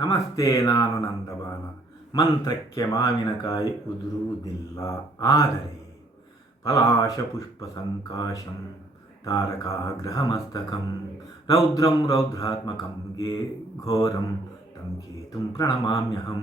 ನಮಸ್ತೆ, ನಾನು ನಂದಬಾನ ಮಂತ್ರಕ್ಕೆ ಮಾವಿನಕಾಯಿ ಉದುರುವುದಿಲ್ಲ. ಆದರೆ ಪಲಾಶ ಪುಷ್ಪ ಸಂಕಾಶಂ, ತಾರಕಾಗ್ರಹಮಸ್ತಕಂ, ರೌದ್ರಂ ರೌದ್ರಾತ್ಮಕಂ, ಗೇ ಘೋರಂ ತಂ ಕೇತುಂ ಪ್ರಣಮಾಮ್ಯಹಂ.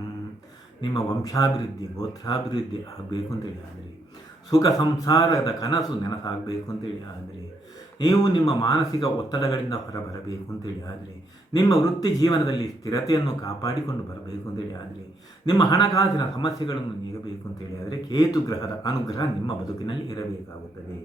ನಿಮ್ಮ ವಂಶಾಭಿವೃದ್ಧಿ, ಗೋತ್ರಾಭಿವೃದ್ಧಿ ಆಗಬೇಕು ಅಂತೇಳಿ ಆದರೆ, ಸುಖ ಸಂಸಾರದ ಕನಸು ನೆನಸಾಗಬೇಕು ಅಂತೇಳಿ ಆದರೆ ನೀವು ನಿಮ್ಮ ಮಾನಸಿಕ ಒತ್ತಡಗಳಿಂದ ಹೊರಬರಬೇಕು ಅಂತೇಳಿ ಆದರೆ, ನಿಮ್ಮ ವೃತ್ತಿ ಜೀವನದಲ್ಲಿ ಸ್ಥಿರತೆಯನ್ನು ಕಾಪಾಡಿಕೊಂಡು ಬರಬೇಕು ಅಂತೇಳಿ ಆದರೆ, ನಿಮ್ಮ ಹಣಕಾಸಿನ ಸಮಸ್ಯೆಗಳನ್ನು ನೀಗಬೇಕು ಅಂತೇಳಿ ಆದರೆ, ಕೇತು ಗ್ರಹದ ಅನುಗ್ರಹ ನಿಮ್ಮ ಬದುಕಿನಲ್ಲಿ ಇರಬೇಕಾಗುತ್ತದೆ.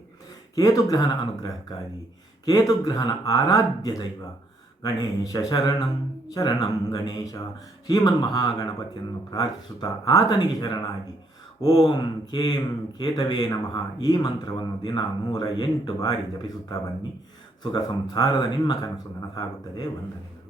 ಕೇತುಗ್ರಹನ ಅನುಗ್ರಹಕ್ಕಾಗಿ ಕೇತುಗ್ರಹನ ಆರಾಧ್ಯ ದೈವ, ಗಣೇಶ ಶರಣಂ ಶರಣಂ ಗಣೇಶ, ಶ್ರೀಮನ್ ಮಹಾಗಣಪತಿಯನ್ನು ಪ್ರಾರ್ಥಿಸುತ್ತಾ ಆತನಿಗೆ ಶರಣಾಗಿ ಓಂ ಕೇಂ ಕೇತವೇ ನಮಃ. ಈ ಮಂತ್ರವನ್ನು ದಿನ ನೂರ ಎಂಟು ಬಾರಿ ಜಪಿಸುತ್ತಾ ಬನ್ನಿ. ಸುಖ ಸಂಸಾರದ ನಿಮ್ಮ ಕನಸು ನನಸಾಗುತ್ತದೆ. ವಂದನೆಗಳು.